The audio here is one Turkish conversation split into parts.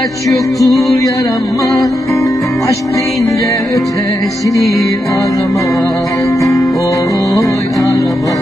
ilaç yoktur yarama Aşk deyince ötesini arama. Oy arama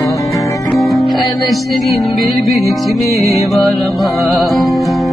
Her nesnenin bir bitimi var ama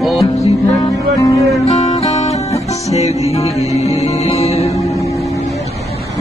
O sevdiğim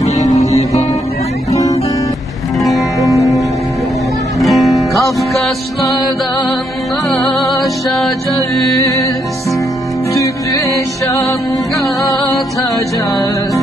bir var Kafkaslardan aşacağız katacağız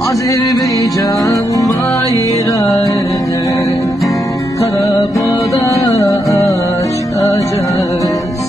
Azerbaycan bayrağını Karabağ'da açacağız.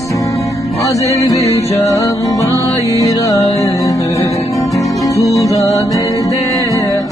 Azerbaycan bayrağını Turan elde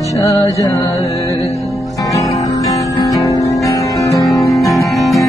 açacağız.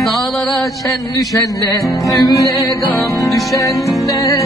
Dağlara çen düşenle, bülbüle gam düşenle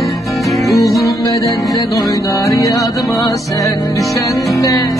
Ruhum bedenden oynar yadıma sen düşenle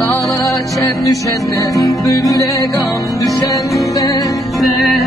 Dağlara çen düşenle, bülbüle gam düşenle ne?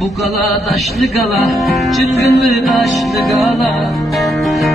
Bu gala taşlı gala, çılgınlı taşlı gala.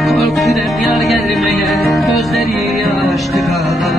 Korkudan yar gelmeye, gözleri yaşlı gala.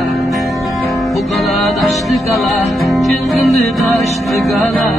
Bu gala daşlı gala, çıngıllı daşlı gala.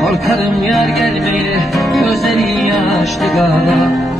Korkarım yar gelmeye, gözleri yaşlı gala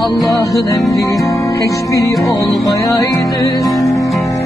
Allah'ın emri, hiçbiri olmayaydı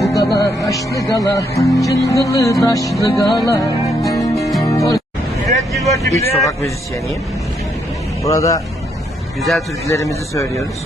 Bu gala daşlı gala, çıngıllı daşlı gala İlk sokak müzisyeniyim. Burada güzel türkülerimizi söylüyoruz.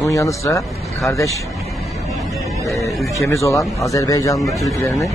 Bunun yanı sıra kardeş e, ülkemiz olan Azerbaycanlı türkülerini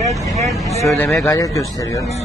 söylemeye gayret gösteriyoruz.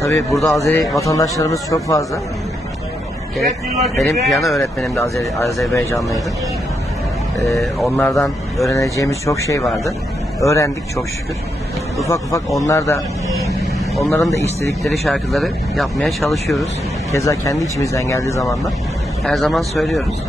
Tabi burada Azeri vatandaşlarımız çok fazla. Gerek benim piyano öğretmenim de Azer, Azerbaycanlıydı. E, onlardan öğreneceğimiz çok şey vardı. Öğrendik çok şükür. Ufak ufak onlar da onların da istedikleri şarkıları yapmaya çalışıyoruz. Keza kendi içimizden geldiği zamanlar her zaman söylüyoruz.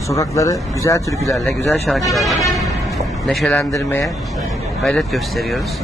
Sokakları güzel türkülerle, güzel şarkılarla neşelendirmeye gayret gösteriyoruz.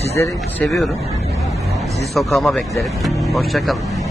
Sizleri seviyorum. Sizi sokağıma beklerim. Hoşçakalın.